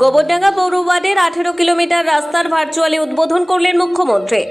গোবরডাঙ্গা পৌর ওয়ার্ডের আঠেরো কিলোমিটার রাস্তার ভার্চুয়ালি উদ্বোধন করলেন মুখ্যমন্ত্রী।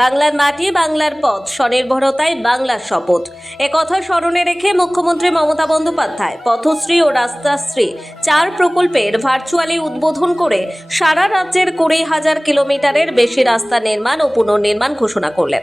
বাংলার মাটি, বাংলার পথ স্বনির্ভরতায় বাংলার শপথ। একথা স্মরণে রেখে মুখ্যমন্ত্রী মমতা বন্দ্যোপাধ্যায়, পথশ্রী ও রাস্তাশ্রী চার প্রকল্পের ভার্চুয়ালি উদ্বোধন করে সারা রাজ্যের কুড়ি হাজার কিলোমিটারের বেশি রাস্তা নির্মাণ ও পুনর্নির্মাণ ঘোষণা করলেন।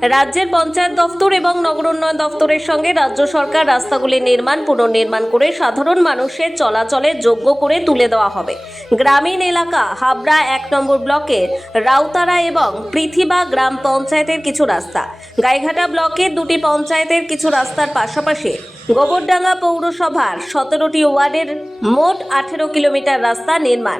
রাজ্যের পঞ্চায়েত দফতর এবং নগর উন্নয়ন দফতরের সঙ্গে রাজ্য সরকার রাস্তাগুলি নির্মাণ, পুনর্নির্মাণ করে সাধারণ মানুষের চলাচলে যোগ্য করে তুলে দেওয়া হবে। গ্রামীণ এলাকা, হাবড়া এক নম্বর ব্লকে, রাউতারা এবং পৃথিবা গ্রাম পঞ্চায়েতের কিছু রাস্তা। গাইঘাটা ব্লকের দুটি পঞ্চায়েতের কিছু রাস্তার পাশাপাশি গোবরডাঙ্গা পৌরসভার সতেরোটি ওয়ার্ডের মোট আঠেরো কিলোমিটার রাস্তা নির্মাণ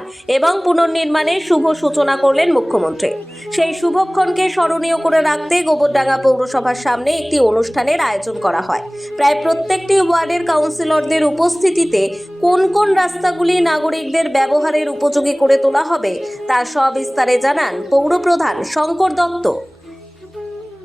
এবং পুনর্নির্মাণের শুভ সূচনা করলেন মুখ্যমন্ত্রী। সেই শুভক্ষণকে স্মরণীয় করে রাখতে গোবরডাঙ্গা পৌরসভার সামনে একটি অনুষ্ঠানের আয়োজন করা হয়। প্রায় প্রত্যেকটি ওয়ার্ডের কাউন্সিলরদের উপস্থিতিতে কোন কোন রাস্তাগুলি নাগরিকদের ব্যবহারের উপযোগী করে তোলা হবে, তা সবিস্তারে জানান পৌরপ্রধান শঙ্কর দত্ত।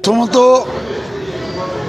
প্রথমত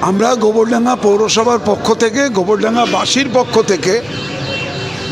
আমরা গোবরডাঙ্গা পৌরসভার পক্ষ থেকে, গোবরডাঙ্গাবাসীর পক্ষ থেকে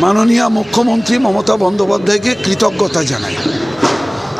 মাননীয় মুখ্যমন্ত্রী মমতা বন্দ্যোপাধ্যায়কে কৃতজ্ঞতা জানাই।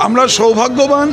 আমরা সৌভাগ্যবান,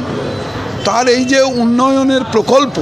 তার এই যে উন্নয়নের প্রকল্প,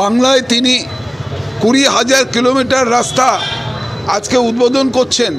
বাংলায় তিনি কুড়ি হাজার কিলোমিটার রাস্তা আজকে উদ্বোধন করছেন,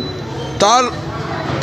তার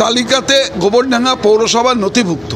তালিকাতে গোবরডাঙ্গা পৌরসভা নথিভুক্ত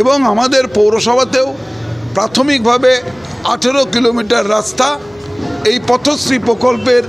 এবং আমাদের পৌরসভাতেও প্রাথমিকভাবে আঠেরো কিলোমিটার রাস্তা এই পথশ্রী প্রকল্পের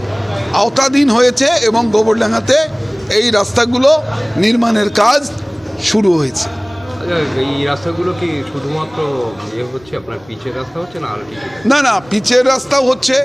আওতাধীন হয়েছে এবং গোবরডাঙ্গাতে এই রাস্তাগুলো নির্মাণের কাজ শুরু হয়েছে। এই রাস্তাগুলো কি শুধুমাত্র হচ্ছে আপনার পিচের রাস্তা হচ্ছে না আর না না পিচের রাস্তা হচ্ছে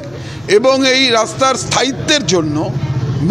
এবং এই রাস্তার স্থায়িত্বের জন্য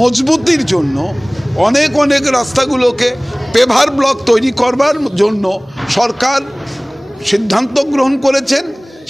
মজবুতির জন্য অনেক অনেক রাস্তাগুলোকে পেভার ব্লক তৈরি করবার জন্য সরকার সিদ্ধান্ত গ্রহণ করেছেন।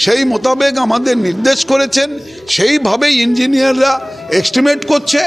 সেই মোতাবেক আমাদের নির্দেশ করেছেন সেইভাবেই ইঞ্জিনিয়াররা এস্টিমেট করছে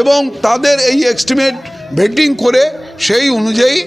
এবং তাদের এই এস্টিমেট ভেটিং করে সেই অনুযায়ী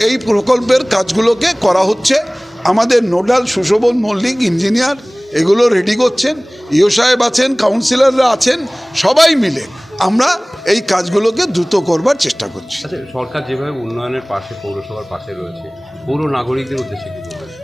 এই প্রকল্পের কাজগুলোকে করা হচ্ছে। আমাদের নোডাল সুশোভন মল্লিক ইঞ্জিনিয়ার এগুলো রেডি করছেন ইও সাহেব আছেন কাউন্সিলররা আছেন সবাই মিলে আমরা এই কাজগুলোকে দ্রুত করবার চেষ্টা করছি। আচ্ছা সরকার যেভাবে উন্নয়নের পাশে পৌরসভার পাশে রয়েছে পৌর নাগরিকদের উদ্দেশ্যে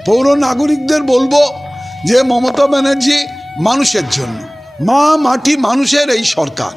পৌর নাগরিকদের বলব যে মমতা ব্যানার্জি মানুষের জন্য। মা মাটি মানুষের এই সরকার।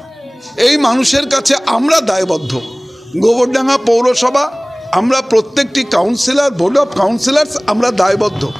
এই মানুষের কাছে আমরা দায়বদ্ধ। গোবরডাঙ্গা পৌরসভা, আমরা প্রত্যেকটি কাউন্সিলর বোর্ড অফ কাউন্সিলর্স আমরা দায়বদ্ধ।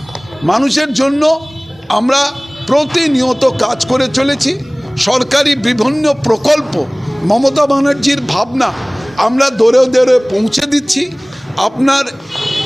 মানুষের জন্য আমরা প্রতিনিয়ত কাজ করে চলেছি। সরকারি বিভিন্ন প্রকল্প, মমতা ব্যানার্জির ভাবনা আমরা দৌড়ে দৌড়ে পৌঁছে দিচ্ছি। আপনার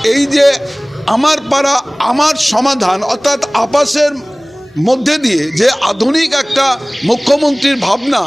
এই যে আমার পাড়া, আমার সমাধান, অর্থাৎ আপাসের মধ্যে দিয়ে যে আধুনিক একটা মুখ্যমন্ত্রীর ভাবনা,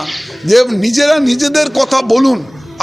যে নিজেরা নিজেদের কথা বলুন,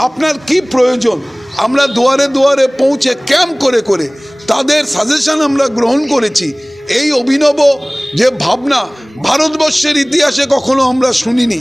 আপনার কি প্রয়োজন? আমরা দুয়ারে দুয়ারে পৌঁছে ক্যাম্প করে করে তাদের সাজেশন আমরা গ্রহণ করেছি। এই অভিনব যে ভাবনা ভারতবর্ষের ইতিহাসে কখনো আমরা শুনিনি।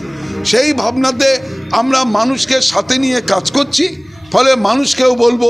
সেই ভাবনাতে আমরা মানুষকে সাথে নিয়ে কাজ করছি। ফলে মানুষকেও বলব,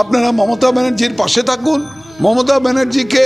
আপনারা মমতা ব্যানার্জির পাশে থাকুন মমতা ব্যানার্জিকে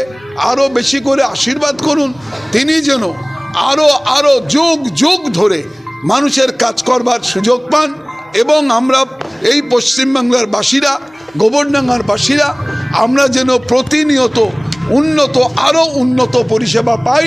আরও বেশি করে আশীর্বাদ করুন। তিনি যেন আরও আরও যুগ যুগ ধরে মানুষের কাজ করবার সুযোগ পান এবং আমরা এই পশ্চিমবাংলার বাসীরা গোবরডাঙ্গার বাসীরা আমরা যেন প্রতিনিয়ত উন্নত আরও উন্নত পরিষেবা পাই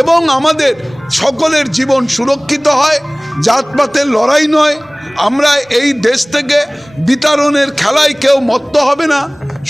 এবং আমাদের সকলের জীবন সুরক্ষিত হয় জাতপাতের লড়াই নয়। আমরা এই দেশ থেকে বিতরণের খেলায় কেউ মত্ত হবে না।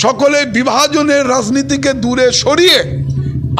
সকলে বিভাজনের রাজনীতিকে দূরে সরিয়ে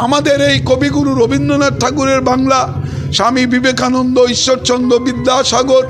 আমাদের এই কবিগুরু রবীন্দ্রনাথ ঠাকুরের বাংলা স্বামী বিবেকানন্দ, ঈশ্বরচন্দ্র বিদ্যাসাগর,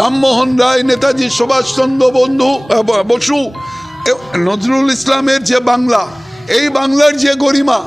রামমোহন রায়, নেতাজি সুভাষচন্দ্র বন্ধু বসু নজরুল ইসলামের যে বাংলা, এই বাংলার যে গরিমা,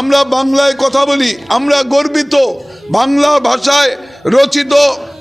আমরা বাংলায় কথা বলি, আমরা গর্বিত বাংলা ভাষায় রচিত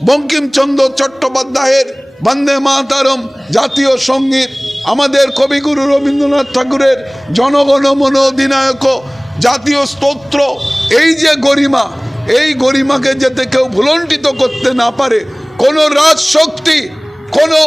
বঙ্কিমচন্দ্র চট্টোপাধ্যায়ের বন্দে মাতারম জাতীয় সংগীত। আমাদের কবিগুরু রবীন্দ্রনাথ ঠাকুরের জনগণ মন অধিনায়ক জাতীয় স্তোত্র, এই যে গরিমা, এই গরিমাকে যাতে কেউ ভুলণ্ঠিত করতে না পারে, কোনো রাজশক্তি, কোনো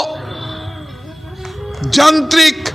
যান্ত্রিক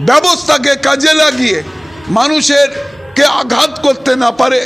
ব্যবস্থাকে কাজে লাগিয়ে মানুষের কে আঘাত করতে না পারে,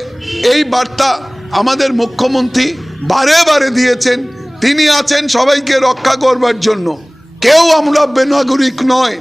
এই বার্তা আমাদের মুখ্যমন্ত্রী বারে বারে দিয়েছেন। তিনি আছেন সবাইকে রক্ষা করবার জন্য। কেউ আমরা বেনাগরিক নয়।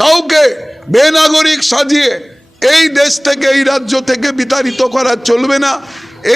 কাউকে বেনাগরিক সাজিয়ে এই দেশ থেকে, এই রাজ্য থেকে বিতাড়িত করা চলবে না।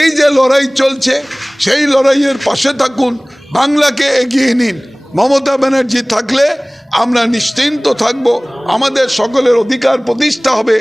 এই যে লড়াই চলছে, সেই লড়াইয়ের পাশে থাকুন। বাংলাকে এগিয়ে নিন। মমতা ব্যানার্জি থাকলে আমরা নিশ্চিন্ত থাকব। আমাদের সকলের অধিকার প্রতিষ্ঠা হবে।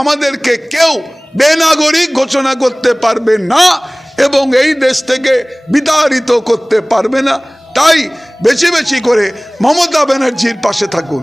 আমাদেরকে কেউ বেনাগরিক ঘোষণা করতে পারবে না এবং এই দেশ থেকে বিতাড়িত করতে পারবে না। তাই বেশি বেশি করে মমতা ব্যানার্জির পাশে থাকুন।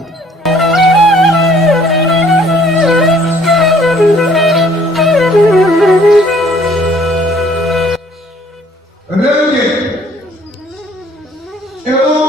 এবং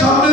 সামনে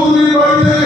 Hold me right there.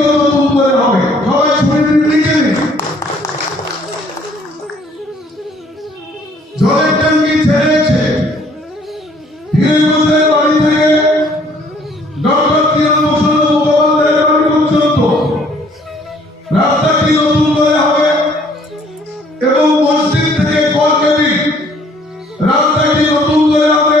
রাস্তাটি নতুন করে হবে।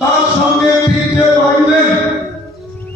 তার সঙ্গে তিনটে বাইলেন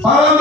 পাড়ার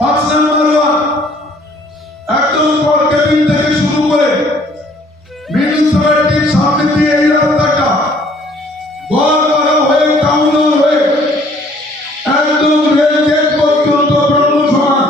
পাঁচ নম্বর একদম পর কেবিন থেকে শুরু করে মিউনিসিপ্যালিটির সামনে দিয়ে হয়ে, টাউন হয়ে, একদম রেল গেট পর্যন্ত ব্রহ্ম সমাজ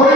ওই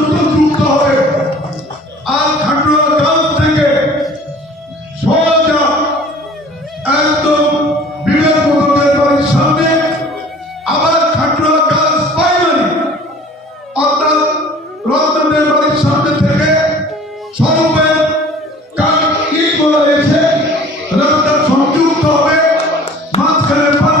se.